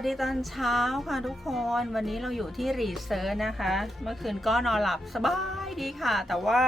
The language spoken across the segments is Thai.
วัสดีตอนเช้าค่ะทุกคนวันนี้เราอยู่ที่รีเซิร์ชนะคะ เมื่อคืนก็นอนหลับสบายดีค่ะ แต่ว่า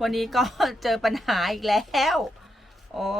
วันนี้ก็เจอปัญหาอีกแล้ว โอ้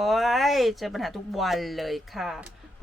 ยเจอปัญหาทุกวันเลยค่ะ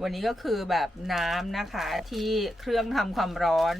วันนี้ก็คือแบบน้ำนะคะที่เครื่องทำความร้อน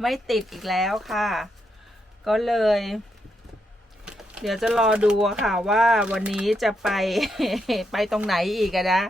ไม่ติดอีกแล้วค่ะ ก็เลย เดี๋ยวจะรอดูค่ะว่าวันนี้จะไปไปตรงไหนอีกนะ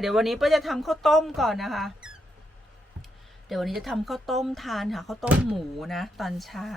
เดี๋ยววันนี้เป้าจะทำข้าวต้มก่อนนะคะ ดี๋ยววันนี้จะทำข้าวต้มทานค่ะข้าวต้มหมูนะตอนเช้า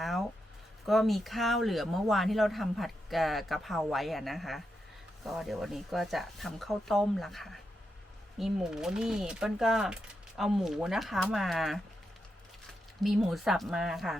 ก็มีข้าวเหลือเมื่อวานที่เราทำผัดกะกะเพราไว้อะนะคะ ก็เดี๋ยววันนี้ก็จะทำข้าวต้มละค่ะ มีหมูนี่เปิ้ลก็เอาหมูนะคะมา มีหมูสับมาค่ะ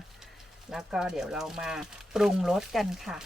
แล้วก็เดี๋ยวเรามาปรุงรสกันค่ะ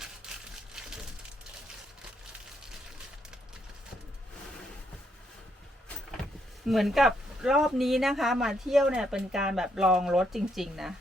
เหมือนกับ รอบนี้นะคะ มาเที่ยวเนี่ยเป็นการแบบลองรถจริง ๆ นะ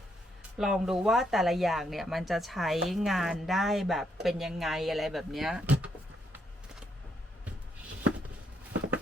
ลองดูว่าแต่ละอย่างเนี่ยมันจะใช้งานได้แบบเป็นยังไงอะไรแบบเนี้ย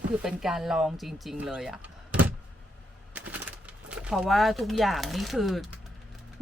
คือเป็นการลองจริง ๆ เลยอะเพราะว่าทุกอย่างนี่คือ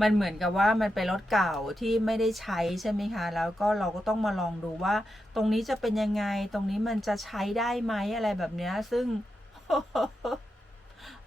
มันเหมือนกับว่ามันเป็นรถเก่าที่ไม่ได้ใช้ใช่ไหมคะ แล้วก็เราก็ต้องมาลองดูว่า ตรงนี้จะเป็นยังไง ตรงนี้มันจะใช้ได้ไหมอะไรแบบเนี้ย ซึ่ง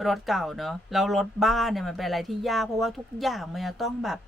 รถเก่าเนาะแล้วรถบ้านเนี่ยมันเป็นอะไรที่ยากเพราะว่าทุกอย่างมันจะต้องแบบ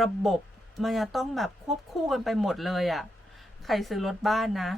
ระบบมันจะต้องแบบควบคู่กันไปหมดเลยอะ่ะ ใครซื้อรถบ้านนะ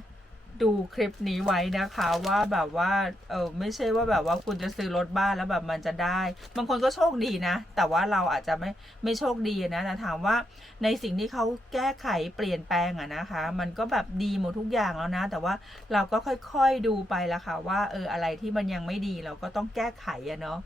ดูคลิปนี้ไว้นะคะว่าแบบว่าเออไม่ใช่ว่าแบบว่าคุณจะซื้อรถบ้านแล้วแบบมันจะได้ บางคนก็โชคดีนะ แต่ว่าเราอาจจะไม่ไม่โชคดีนะแต่ถามว่าในสิ่งที่เขาแก้ไขเปลี่ยนแปลงอะนะคะ มันก็แบบดีหมดทุกอย่างแล้วนะ แต่ว่าเราก็ค่อยๆดูไปละค่ะว่าเอออะไรที่มันยังไม่ดีเราก็ต้องแก้ไขอะเนาะ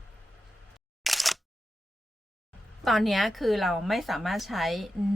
ตอนนี้คือเราไม่สามารถใช้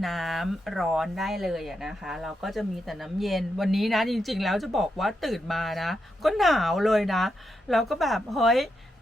น้ำร้อนได้เลยอะนะคะ เราก็จะมีแต่น้ำเย็นวันนี้นะจริง ๆ แล้วจะบอกว่าตื่นมานะ ก็หนาวเลยนะแล้วก็แบบเฮ้ย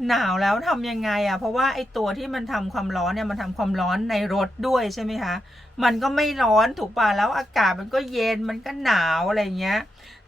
หนาวแล้วทำยังไงอะเพราะว่าไอตัวที่มันทำความร้อนเนี่ยมันทำความร้อนในรถด้วยใช่ไหมคะมันก็ไม่ร้อนถูกป่ะแล้วอากาศมันก็เย็นมันก็หนาวอะไรเงี้ย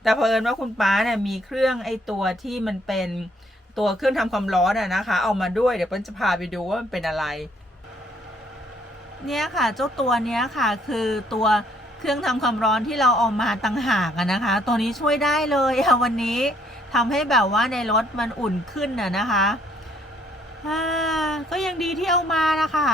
แต่เผอิญว่าคุณป้าเนี่ยมีเครื่องไอตัวที่มันเป็นตัวเครื่องทำความร้อนอะนะคะ เอามาด้วยเดี๋ยวเปิ้ลจะพาไปดูว่ามันเป็นอะไร เนี่ยค่ะเจ้าตัวเนี้ยค่ะคือตัวเครื่องทำความร้อนที่เราเอามาต่างหากนะคะ ตัวนี้ช่วยได้เลยอะวันนี้ทำให้แบบว่าในรถมันอุ่นขึ้นน่ะนะคะก็ยังดีที่เอามานะคะ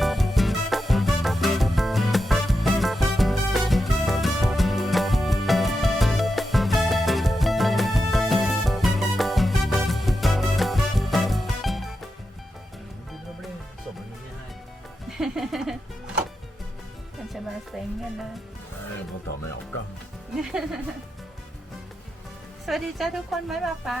คนไหมป้าป้า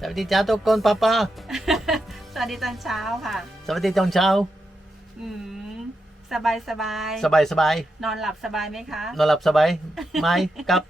สวัสดีจ้าทุกคนป้าป้าสวัสดีตอนเช้าค่ะ สวัสดีตอนเช้า อืม สบายสบายสบายสบายนอนหลับสบายไหมคะ นอนหลับสบายไม่กับ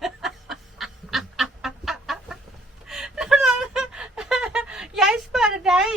ยายสปารดาย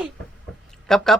ครับกับ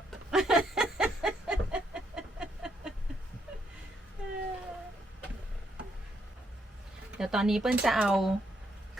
เดี๋ยวตอนนี้เปิ้ลจะเอา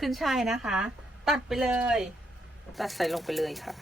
ขึ้นช่ายนะคะ ตัดไปเลย ตัดใส่ลงไปเลยค่ะ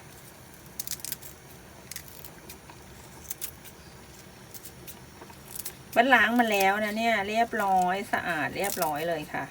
มันล้างมาแล้วนะเนี่ย เรียบร้อยสะอาดเรียบร้อยเลยค่ะ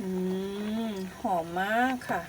อืม หอมมากค่ะ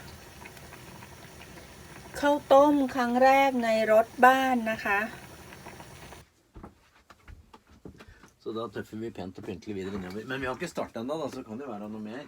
ข้าวต้ม ครั้งแรกในรถบ้านนะคะ Så da tøffer vi pent og pyntelig videre innover. Men vi har ikke starta ennå, da, så kan det være noe mer.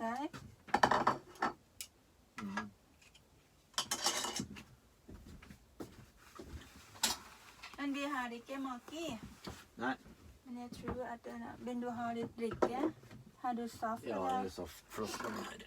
ได้ Men vi har ikke maki. Nei. Men jeg tror at den er- Vil du ha litt drikke? Har du saft? Ja, eller? det er softflaska her.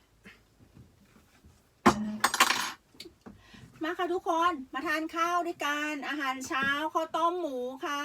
มาค่ะทุกคนมาทานข้าวด้วยกันอาหารเช้าข้าวต้มหมูค่ะ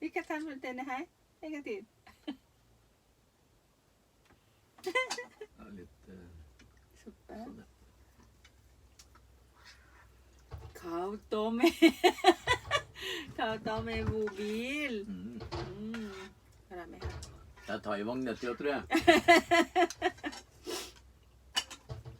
วิกาซันมันเต็นนะคะไม่กระติด Ja, litt eh, สุดแป๊บ sånn, ja. ข้าว ต้มข้าวต้มเอบูบิล Mm. อืมอร่อยไหมคะ Det er Taiwan dette, jo, tror jeg.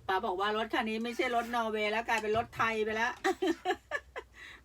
ป้าบอกว่ารถคันนี้ไม่ใช่รถนอร์เวย์แล้วกลายเป็นรถไทยไปแล้ว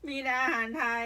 มีแต่อาหารไทย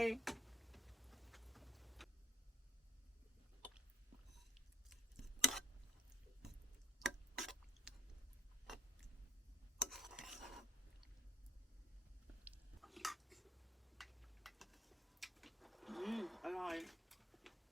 อืม อร่อย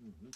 Mhm.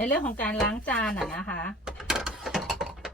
ในเรื่องของการล้างจานอะนะคะ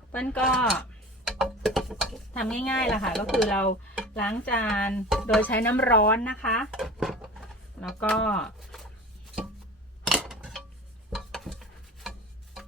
เปิ้ลก็ทำง่ายๆล่ะค่ะ ก็คือเราล้างจานโดยใช้น้ำร้อนนะคะ แล้วก็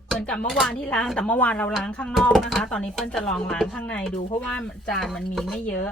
เหมือนกับเมื่อวานที่ล้างแต่เมื่อวานเราล้างข้างนอกนะคะ ตอนนี้เปิ้ลจะลองล้างข้างในดูเพราะว่าจานมันมีไม่เยอะ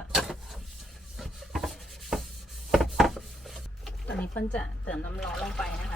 ตอนนี้เปิ้ลจะเติมน้ำร้อนลงไปนะ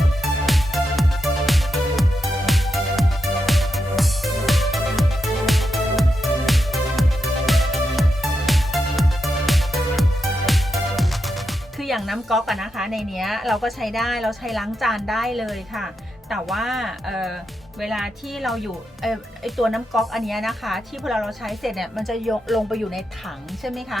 ออย่างน้ำก๊อกอะนะคะ ในเนี้ยเราก็ใช้ได้เราใช้ล้างจานได้เลยค่ะ แต่ว่าเออเวลาที่เราอยู่เออไอตัวน้ำก๊อกอันนี้นะคะ ที่พอเราเราใช้เสร็จเนี่ยมันจะยกลงไปอยู่ในถังใช่ไหมคะ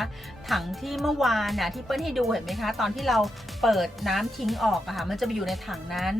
ถังที่เมื่อวานน่ะที่เปิ้ลให้ดูเห็นไหมคะ ตอนที่เราเปิดน้ำทิ้งออกอะค่ะมันจะไปอยู่ในถังนั้น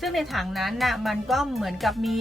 ซึ่งในถังนั้นน่ะมันก็เหมือนกับมี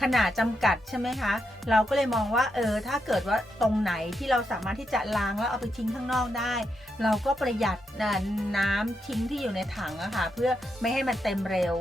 ขนาดจำกัดใช่ไหมคะ เราก็เลยมองว่าเออถ้าเกิดว่าตรงไหนที่เราสามารถที่จะล้างแล้วเอาไปทิ้งข้างนอกได้ เราก็ประหยัดน่ะน้ำทิ้งที่อยู่ในถังอะค่ะเพื่อไม่ให้มันเต็มเร็ว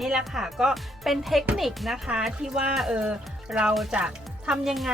นี่แหละค่ะก็เป็นเทคนิคนะคะที่ว่าเออเราจะทำยังไง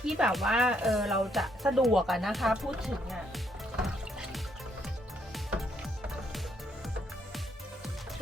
ที่แบบว่าเออเราจะสะดวกอะนะคะ พูดถึงอะ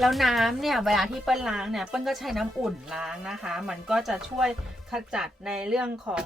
แล้วน้ำเนี่ยเวลาที่เปิ้ลล้างเนี่ยเปิ้ลก็ใช้น้ำอุ่นล้างนะคะ มันก็จะช่วยขจัดในเรื่องของ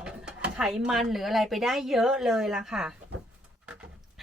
ไขมันหรืออะไรไปได้เยอะเลยล่ะค่ะ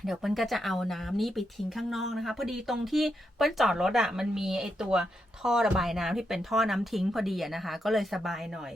เดี๋ยวเปิ้ลก็จะเอาน้ำนี่ไปทิ้งข้างนอกนะคะ พอดีตรงที่เปิ้ลจอดรถอะ่ะมันมีไอตัวท่อระบายน้ำที่เป็นท่อน้ำทิ้งพอดีอะนะคะ ก็เลยสบายหน่อย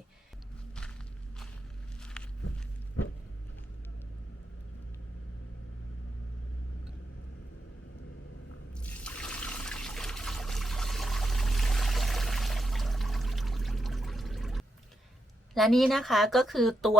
และนี่นะคะก็คือตัว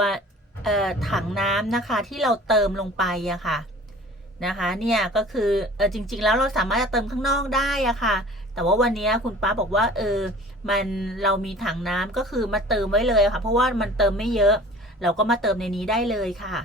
ถังน้ำนะคะที่เราเติมลงไปอะค่ะนะคะเนี่ยก็คือเออจริง ๆ แล้วเราสามารถจะเติมข้างนอกได้อะค่ะ แต่ว่าวันนี้คุณป้าบอกว่าเออมันเรามีถังน้ำก็คือมาเติมไว้เลยค่ะ เพราะว่ามันเติมไม่เยอะ เราก็มาเติมในนี้ได้เลยค่ะ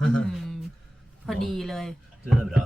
อืมพอดี เลย Det är bra.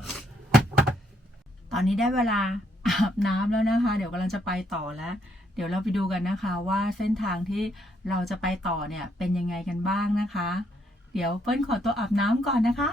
ตอนนี้ได้เวลาอาบน้ำแล้วนะคะ เดี๋ยวกำลังจะไปต่อแล้ว เดี๋ยวเราไปดูกันนะคะ ว่าเส้นทางที่เราจะไปต่อเนี่ยเป็นยังไงกันบ้างนะคะ เดี๋ยวเปิ้ลขอตัวอาบน้ำก่อนนะคะ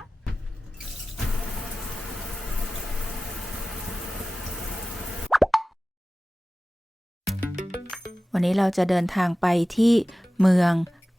วันนี้เราจะเดินทางไปที่เมือง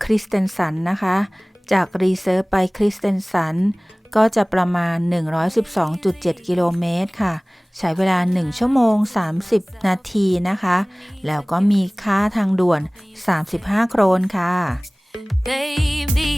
คริสเตนสันนะคะ จากรีเซิร์ฟไปคริสเตนสัน ก็จะประมาณ 112.7 กิโลเมตรค่ะ ใช้เวลา 1 ชั่วโมง 30 นาทีนะคะ แล้วก็มีค่าทางด่วน 35 โครนค่ะ Baby,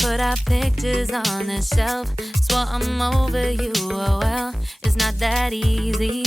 put our pictures on the shelf. Swore I'm over you. Oh well, it's not that easy.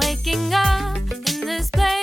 Waking up in this place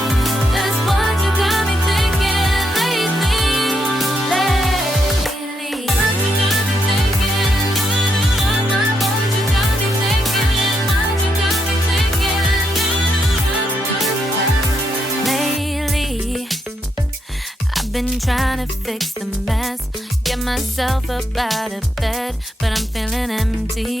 fix the mess, get myself up out of bed, but I'm feeling empty.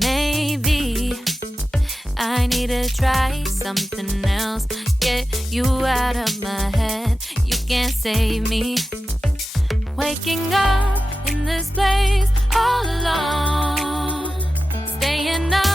Maybe I need to try something else. Get you out of my head. You can't save me. Waking up in this place all alone. Staying up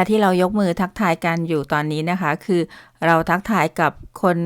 และที่เรายกมือทักทายกันอยู่ตอนนี้นะคะ คือเราทักทายกับคน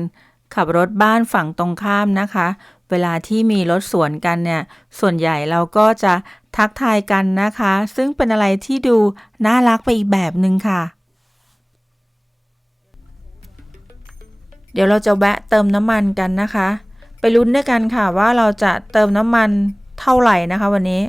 ขับรถบ้านฝั่งตรงข้ามนะคะ เวลาที่มีรถสวนกันเนี่ย ส่วนใหญ่เราก็จะทักทายกันนะคะ ซึ่งเป็นอะไรที่ดูน่ารักไปอีกแบบหนึ่งค่ะ เดี๋ยวเราจะแวะเติมน้ำมันกันนะคะ ไปลุ้นด้วยกันค่ะว่าเราจะเติมน้ำมันเท่าไหร่นะคะวันนี้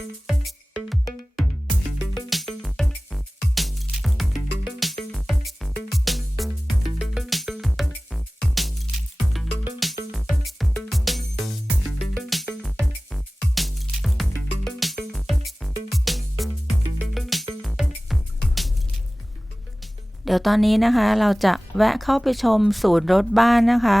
ดี๋ยวตอนนี้นะคะเราจะแวะเข้าไปชมศูนย์รถบ้านนะคะ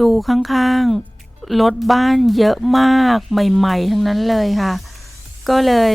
ดูข้างๆรถบ้านเยอะมากใหม่ ๆ ทั้งนั้นเลยค่ะ ก็เลย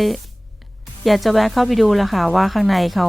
อยากจะแวะเข้าไปดูละค่ะว่าข้างในเขา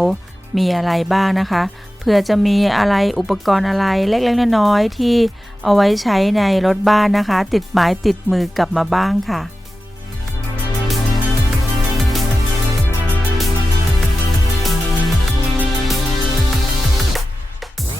มีอะไรบ้างนะคะเผื่อจะมีอะไรอุปกรณ์อะไรเล็กๆน้อยๆที่เอาไว้ใช้ในรถบ้านนะคะ ติดไม้ติดมือกลับมาบ้างค่ะ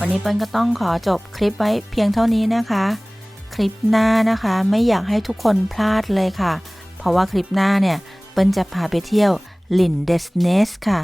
วันนี้เปิ้ลก็ต้องขอจบคลิปไว้เพียงเท่านี้นะคะ คลิปหน้านะคะไม่อยากให้ทุกคนพลาดเลยค่ะ เพราะว่าคลิปหน้าเนี่ย เปิ้ลจะพาไปเที่ยวลินเดสเนสค่ะ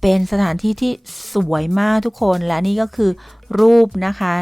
เป็นสถานที่ที่สวยมากทุกคนและนี่ก็คือรูปนะคะ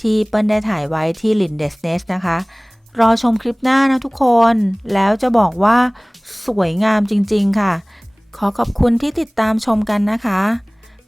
ที่เปิ้ลได้ถ่ายไว้ที่ลินเดสเนสนะคะ รอชมคลิปหน้านะทุกคนแล้วจะบอกว่าสวยงามจริง ๆ ค่ะ ขอขอบคุณที่ติดตามชมกันนะคะ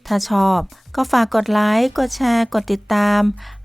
ถ้าชอบก็ฝากกดไลค์ กดแชร์ กดติดตาม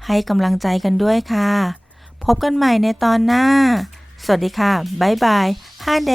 ให้กำลังใจกันด้วยค่ะ พบกันใหม่ในตอนหน้า สวัสดีค่ะ บ๊ายบายฮาเด